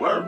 work.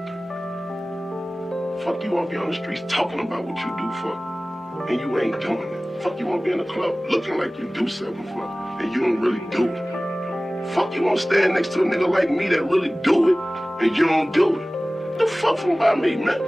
Fuck you wanna be on the streets talking about what you do for, and you ain't doing it. Fuck you wanna be in the club looking like you do something for, and you don't really do it. Fuck you wanna stand next to a nigga like me that really do it, and you don't do it. The fuck from by me, man?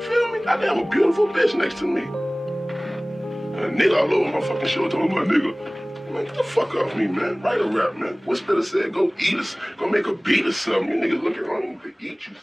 Feel me? I have a beautiful bitch next to me. A nigga all over my fucking talking about nigga. Man, get the fuck off me, man. Write a rap, man. What's better said? Go eat us. Go make a beat or something. You niggas looking around to eat you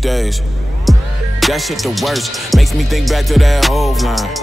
days. That shit the worst. Makes me think back to that whole line.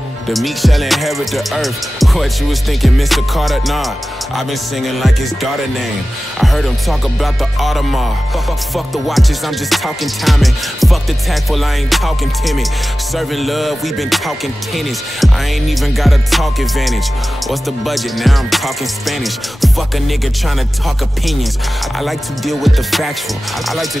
The meek shall inherit the earth. What you was thinking, Mr. Carter? Nah, i been singing like his daughter name. I heard him talk about the Audemars. Fuck, fuck, fuck the watches, I'm just talking timing. Fuck the tactful, I ain't talking timid. Serving love, we been talking tennis. I ain't even got a talk advantage. What's the budget? Now I'm talking Spanish. Fuck a nigga trying to talk opinions. I like to deal with the factual. I like to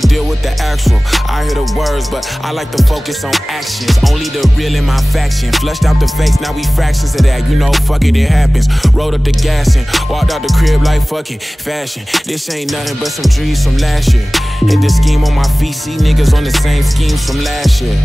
deal with the actual. I hear the words, but I like to focus on actions. Only the real in my faction. Flushed out the face, now we fractions of that. You know, fuck it, it happens. Rolled up the gas and walked out the crib like fuck it. Fashion. This ain't nothing but some trees from last year. Hit the scheme on my feet, see niggas on the same schemes from last year.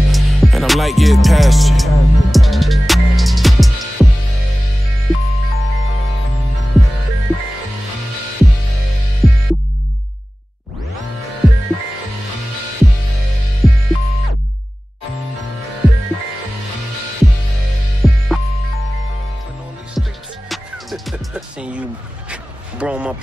And I'm like, yeah, past you.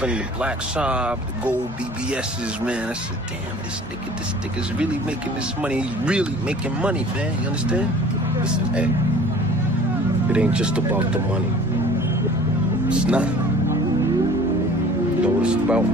In the black shop, the gold BBSs, man. I said, damn, this nigga, this nigga's really making this money. He's really making money, man. You understand? Listen, hey, it ain't just about the money. It's not. Know what it's about?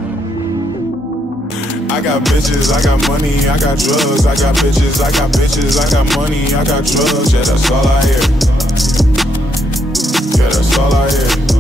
I got bitches, I got money, I got drugs, I got bitches, I got bitches, I got money, I got drugs, yeah, that's all I hear. Yeah, that's all I hear.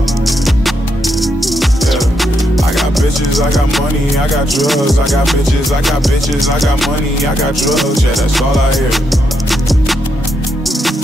Bitches, I got money, I got drugs, I got bitches, I got bitches, I got money, I got drugs, yeah, that's all I hear.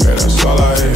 Yeah, that's all I hear.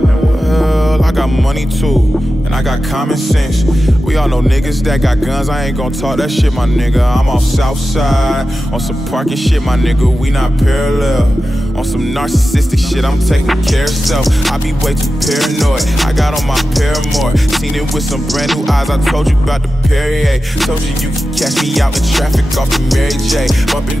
Well, I got money too, and I got common sense. We all know niggas that got guns. I ain't gon' talk that shit, my nigga. I'm off south side on some parking shit, my nigga. We not parallel. On some narcissistic shit, I'm taking care of self. I be way too paranoid. I got on my paramour. Seen it with some brand new eyes. I told you about the Perrier. Told you you could catch me out in traffic off the Mary J. Bumping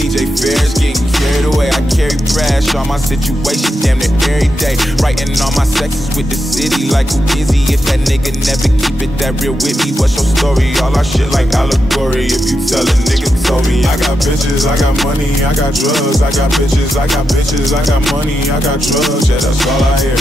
DJ Pharris, getting carried away. I carry brash on my situation, damn it, every day. Writing all my sexes with the city, like who is he? If that nigga never keep it that real with me, what's your story? All our shit like allegory. If you tell a nigga told me, I got bitches, I got money, I got drugs, I got bitches, I got bitches, I got money, I got drugs. Yeah, that's all I hear.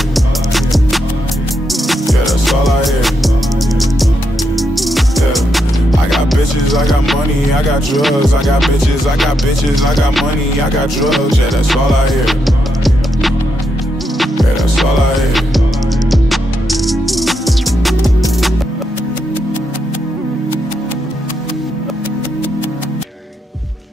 Yeah, that's all I hear. Yeah. I got bitches, I got money, I got drugs, I got bitches, I got bitches, I got money, I got drugs. Yeah, that's all I hear. Yeah, that's all I hear.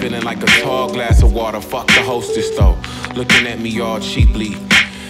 Feeling like a tall glass of water. Fuck the hostess though. Looking at me all cheaply.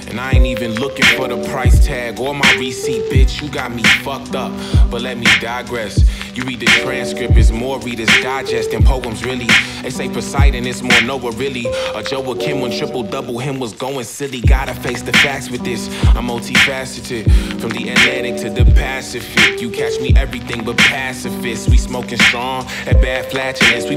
And I ain't even looking for the price tag or my receipt, bitch. You got me fucked up. But let me digress. You read the transcript, it's more Reader's Digest than poems, really. They say Poseidon, it's more Noah, really. A Joakim when triple double him was going silly. Gotta face the facts with this. I'm multifaceted, from the Atlantic to the Pacific. You catch me everything but pacifist. We smoking strong at bad flatulence. We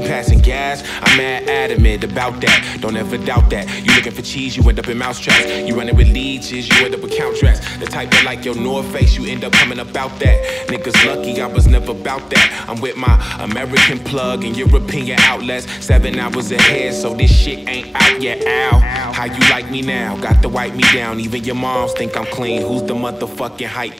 passing gas. I'm mad adamant about that. Don't ever doubt that. You looking for cheese, you end up in mousetraps. You running with leeches, you end up with contracts. The type that like your North Face, you end up coming about that. Niggas lucky, I was never about that. I'm with my American plug and European outlets. Seven hours ahead, so this shit ain't out yet. Ow. How you like me now? Got to wipe me down. Even your moms think I'm clean. Who's the motherfucking hype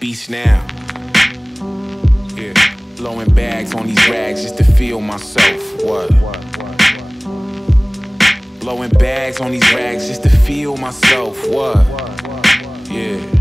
beast now? Yeah. Blowing bags on these rags just to feel myself. What? Blowing bags on these rags just to feel myself. What? Yeah.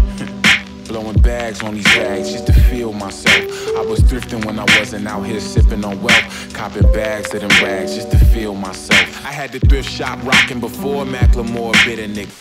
Blowing bags on these rags just to feel myself. I was thrifting when I wasn't out here sipping on wealth. Copping bags of them rags just to feel myself. I had the thrift shop rocking before Macklemore bit a nigga.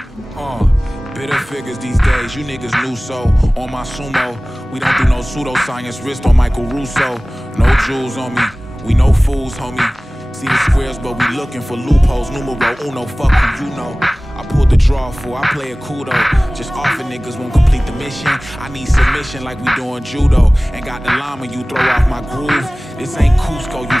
Uh, bitter figures these days, you niggas knew so. On my sumo, we don't do no pseudoscience, wrist on Michael Russo. No jewels on me, we no fools, homie. See the squares, but we looking for loopholes. Numero uno, fuck who you know. I pulled the draw for, I play a kudo. Just often niggas won't complete the mission. I need submission like we doing judo. And got the llama, you throw off my groove. This ain't Kuzco you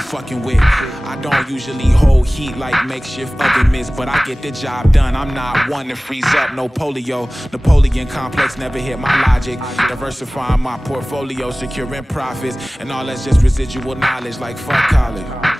fucking with. I don't usually hold heat like makeshift oven mitts, but I get the job done. I'm not one to freeze up, no polio. Napoleon complex never hit my logic. Diversifying my portfolio, securing profits. And all that's just residual knowledge like fuck college.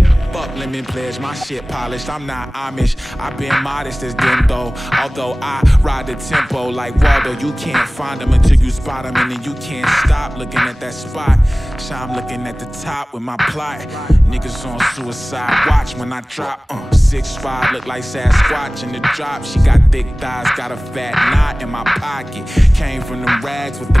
Fuck lemon pledge, my shit polished. I'm not Amish. I've been modest as them though. Although I ride the tempo like Waldo, you can't find them until you spot them, and then you can't stop looking at that spot. So I'm looking at the top with my plot. Niggas on suicide watch when I drop. Uh, six look like Sasquatch in the drop. She got thick thighs, got a fat knot in my pocket. Came from them rags with the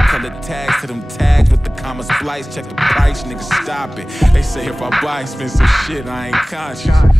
colored tags to them tags with the comma splice. Check the price, niggas stop it. They say if I buy expensive shit, I ain't conscious. I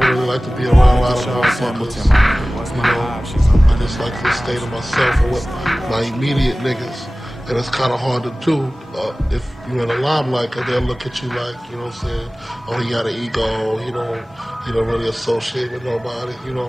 don't really like to be around a lot of motherfuckers. You know, I just like to stay to myself and with my immediate niggas. And it's kind of hard to do uh, if you're in the limelight because they'll look at you like, you know what I'm saying, oh, he got an ego, you know, he don't really associate with nobody, you know.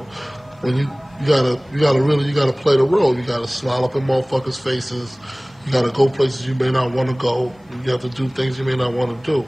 When you, you gotta, you gotta really, you gotta play the role. You gotta smile up in motherfuckers' faces. You gotta go places you may not want to go. You have to do things you may not want to do.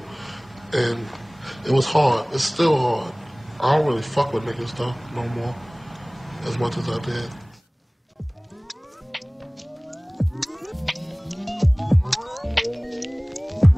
And it was hard. It's still hard. I don't really fuck with niggas though, no more. As much as I did.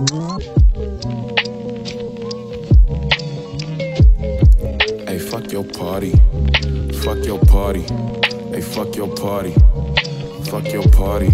Hey, fuck your party. Fuck your party. Hey, fuck your party. Fuck your party.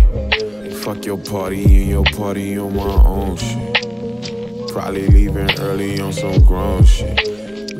Fuck your party and your party on my own shit. Probably leaving early on some grown shit.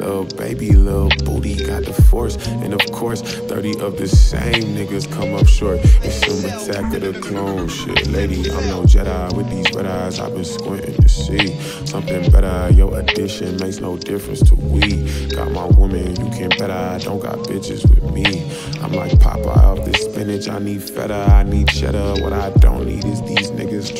Little baby, little booty got the force. And of course, 30 of the same niggas come up short. It's some attack of the clone shit. Lady, I'm no Jedi with these red eyes. I've been squinting to see something better. Your addition makes no difference to we. Got my woman, you can bet I don't got bitches with me. I'm like Popeye off the spinach. I need feta, I need cheddar. What I don't need is these niggas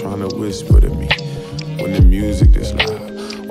trying to whisper to me when the music is loud.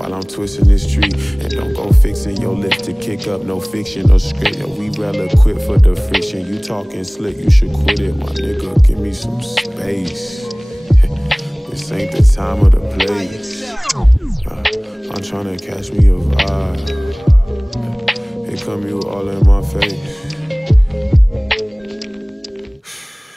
While I'm twisting this tree and don't go fixing your lips to kick up no fiction or script. And we well equipped for the friction. You talking slick, you should quit it, my nigga. Give me some space. This ain't the time or the place. Uh, I'm trying to catch me a vibe. Here come you all in my face.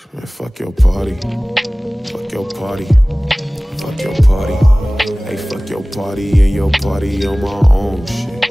Man, fuck your party. Fuck your party. Fuck your party. Hey, fuck your party and your party on my own shit.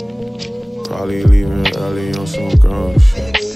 Probably leaving early on some grown shit.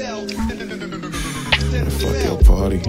Man, fuck your party.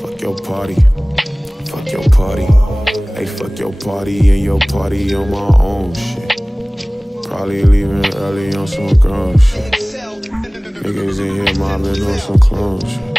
Fuck your party. Fuck your party. Hey, fuck your party and your party on my own shit. Probably leaving early on some grown shit. Niggas in here mobbing on some clone shit.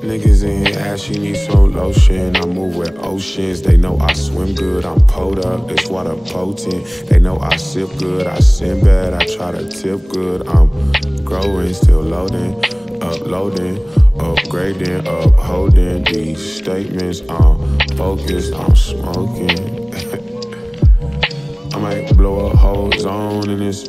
Niggas in here ask you need some lotion. I move with oceans. They know I swim good. I'm pulled up. This water potent. They know I sip good. I sin bad. I try to tip good. I'm growing, still loading, uploading, upgrading, upholding these statements. I'm focused. I'm smoking. I might blow a whole zone in this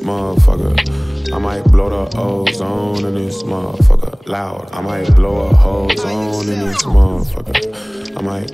motherfucker. I might blow the ozone in this motherfucker loud. I might blow a whole zone in this motherfucker. I might,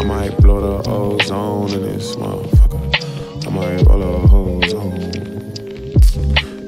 I might blow the ozone in this motherfucker. I might blow the whole zone.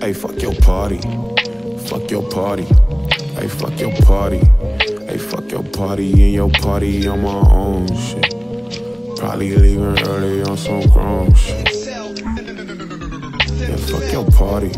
Hey, fuck your party. Fuck your party. Hey, fuck your party. Hey, fuck your party and your party on my own shit. Probably leaving early on some grown shit. Yeah, fuck your party.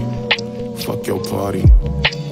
Fuck your party.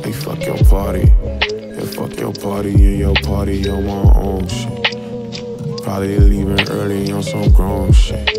Hey, fuck your party. Yeah, fuck your party and your party on my own shit. Probably leaving early on some grown shit.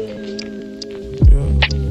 Yeah,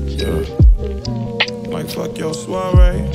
yeah. Like fuck your soiree.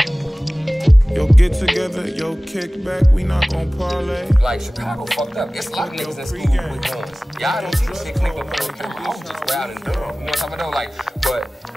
Yo, get together, yo, kick back, we not gon' parlay. Like Chicago fucked up. It's a lot of niggas in school with guns. Y'all don't see shit nigga put on camera. I was just wild and dumb. You know what I'm talking about? Like, but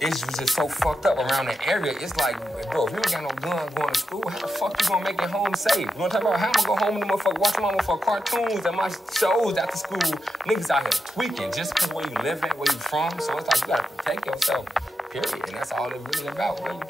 it's just so fucked up around the area. It's like, bro, if you ain't got no gun going to school, how the fuck you gonna make it home safe? You what I'm about? How I'm gonna go home and the motherfucker watch my motherfucker cartoons and my shows after school? Niggas out here tweaking just because where you live at, where you from. So it's like you gotta protect yourself, period. And that's all it's really about, really.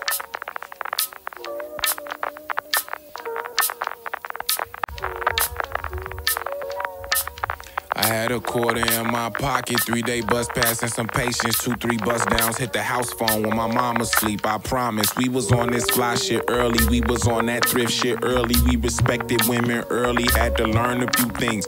Quarter in my pocket, three day bus pass and some patience. Two, three bus downs, hit the house phone when my mama sleep. I promise. We was on this fly shit early. We was on that thrift shit early. We respected women early. Had to learn a few things.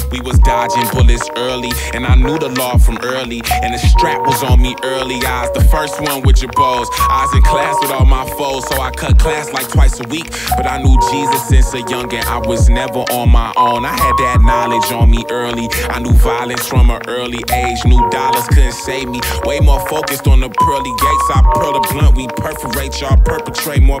We was dodging bullets early, and I knew the law from early. And the strap was on me early. I was the first one with your bows. I was in class with all my foes, so I cut class like twice a week. But I knew Jesus since a youngin'. I was never on my own. I had that knowledge on me early. I knew violence from an early age. New dollars couldn't save me. Way more focused on the pearly gates. I pearl the blunt, we perforate y'all, perpetrate more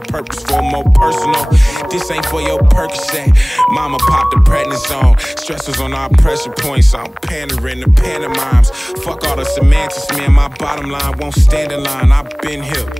purposeful, more personal. This ain't for your Percocet. Mama popped the pregnant zone. Stressors on our pressure points. I'm pandering the pantomimes. Fuck all the semantics, man. My bottom line won't stand in line. I've been hip.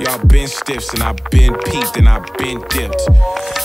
Y'all been stiffs and I've been peaked and I've been dipped.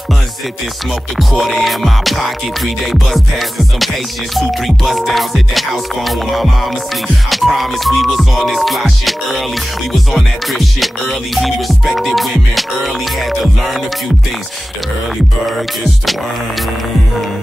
Unzipped and smoked a quarter in my pocket. Three day bus pass and some patience. Two, three bus downs. The house phone when my mama sleep. I promise we was on this fly shit early. We was on that thrift shit early. We respected women early. Had to learn a few things. The early bird gets the worm.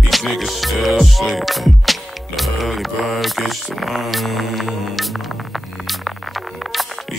These niggas still sleeping. The early bird gets the worm.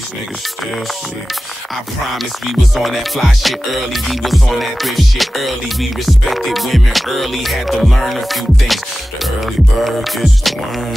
These niggas still sleep. I promise we was on that fly shit early. We was on that thrift shit early. We respected women early. Had to learn a few things. The early bird gets the worm.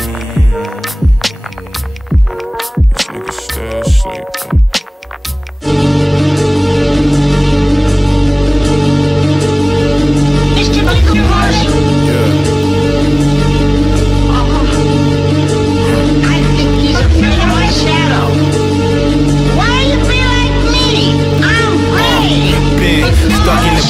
These niggas still sleeping.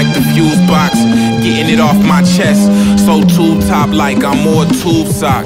Like the fuse box. Getting it off my chest. So tube top like I'm more tube sock.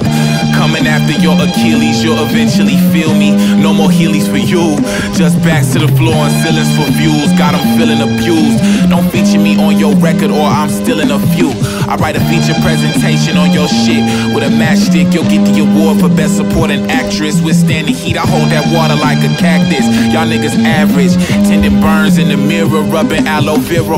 Coming after your Achilles, you'll eventually feel me. No more Heelys for you. Just backs to the floor and ceilings for views. Got 'em feeling abused. Don't feature me on your record or I'm still in a few. I write a feature presentation on your shit. With a matchstick, you'll get the award for best supporting actress. Withstand the heat, I hold that water like a cactus. Y'all niggas average. Tendon burns in the mirror, rubbing aloe vera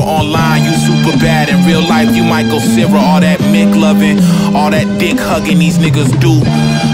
online. You super bad in real life, you Michael Cera. All that Mick loving, all that dick hugging these niggas do.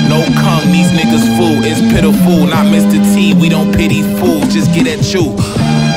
No kung, these niggas fool. It's pitiful, not Mr. T. We don't pity fools, just get at you.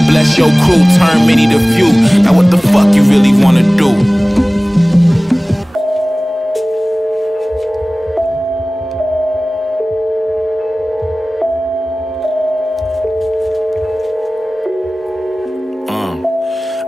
Bless your crew, turn many to few. Now what the fuck you really wanna do?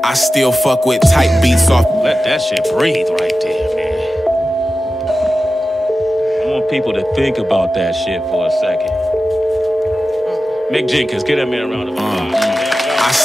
I still fuck with tight beats off. Let that shit breathe right there, man. I want people to think about that shit for a second. Mick Jenkins, get that man around the I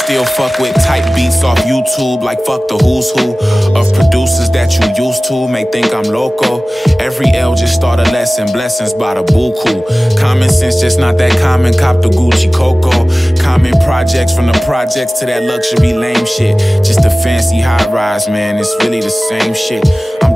still fuck with tight beats off YouTube, like fuck the who's who of producers that you used to. May think I'm loco. Every L just start a lesson, blessings by the buku. Common sense, just not that common. Cop the Gucci Coco. Common projects from the projects to that luxury lame shit. Just a fancy high rise, man. It's really the same shit.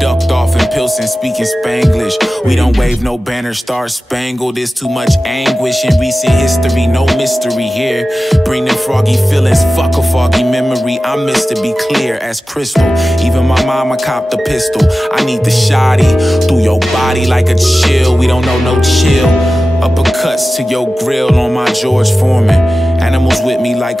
Ducked off in Pilsen, speaking Spanglish. We don't wave no banner, star spangled. There's too much anguish in recent history, no mystery here. Bring them froggy feelings, fuck a foggy memory. I miss to be clear as crystal. Even my mama copped a pistol. I need the shotty through your body like a chill. We don't know no chill. Uppercuts to your grill on my George Foreman. Animals with me like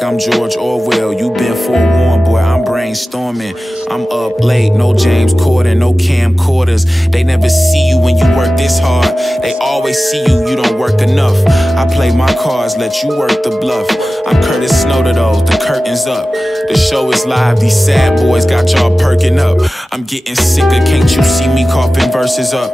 I'm George Orwell. You been forewarned, boy. I'm brainstorming. I'm up late, no James Corden, no camcorders. They never see you when you work this hard. They always see you, you don't work enough. I play my cards, let you work the bluff. I'm Curtis Snowder, though. The curtains up. The show is live. These sad boys got y'all perking up. I'm getting sicker. Can't you see me coughing verses up?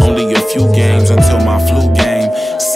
Only a few games until my flu game.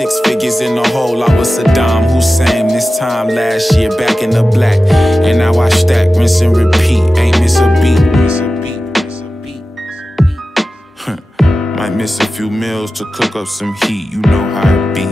Six figures in the hole, I was Saddam Hussein. This time last year, back in the black. And now I stack, rinse and repeat. Ain't miss a beat. Might miss a few meals to cook up some heat. You know how it be.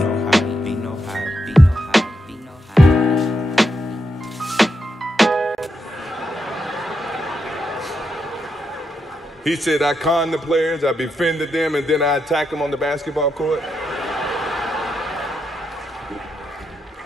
He said, I con the players, I befriended them, and then I attack them on the basketball court.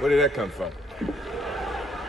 Where did that come from?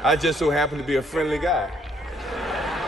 I just so happen to be a friendly guy.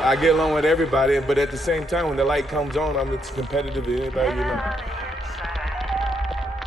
I get along with everybody, but at the same time, when the light comes on, I'm as competitive as anybody you know.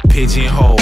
pigeonhole.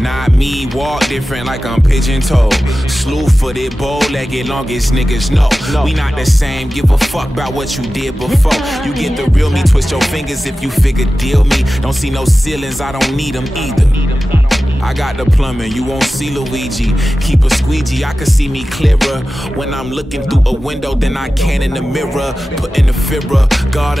Not me, walk different like I'm pigeon toed. Slew footed, bow legged, longest niggas know. We not the same, give a fuck about what you did before. You get the real me, twist your fingers if you figure deal me. Don't see no ceilings, I don't need them either. I got the plumbing, you won't see Luigi. Keep a squeegee, I can see me clearer. When I'm looking through a window, then I can in the mirror. Put in the fibra, guard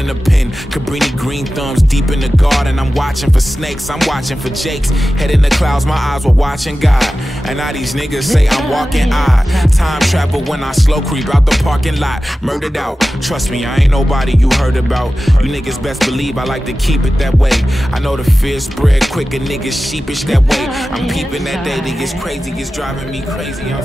in the pen. Cabrini green thumbs deep in the garden. I'm watching for snakes, I'm watching for jakes. Head in the clouds, my eyes were watching God. And now these niggas say I'm walking odd. Time travel when I slow creep out the parking lot. Murdered out. Trust me, I ain't nobody you heard about. You niggas best believe I like to keep it that way. I know the fear spread quicker, niggas sheepish that way. I'm peeping that day that gets crazy, gets driving me crazy. I'm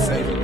saving.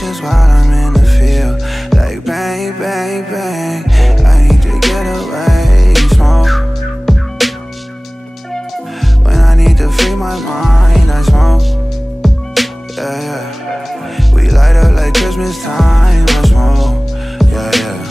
Vacations while I'm in the field. Like bang, bang, bang. I need to get away, smoke. When I need to free my mind, I smoke. Yeah, yeah. We light up like Christmas time, I smoke. Yeah, yeah.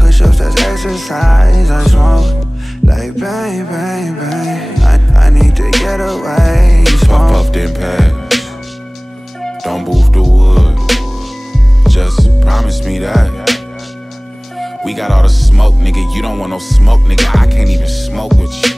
Push ups, that's exercise, I smoke. Like bang, bang, bang. I, I need to get away, smoke. puff then pass. Don't move the wood. Just promise me that. We got all the smoke, nigga. You don't want no smoke, nigga. I can't even smoke with you.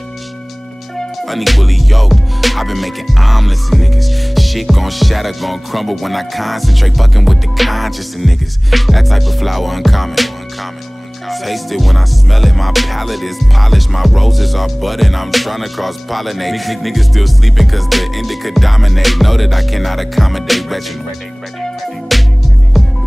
Unequally yoked. I've been making omelets of niggas. Shit gon' shatter, gon' crumble when I concentrate. Fucking with the conscious of niggas. That type of flower uncommon. uncommon. Taste it when I smell it, my palate is polished. My roses are budding, I'm trying to cross pollinate. N- niggas still sleeping cause the indica dominate. Know that I cannot accommodate Reginald.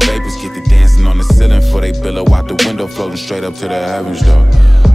Vapors get to dancing on the ceiling for they billow out the window, floating straight up to the heavens though.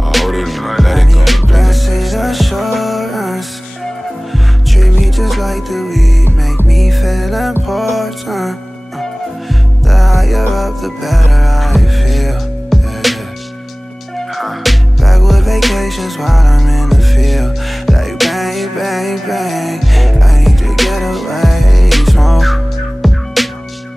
I hold it and I let it go. Blessed assurance. Treat me just like the weed, make me feel important.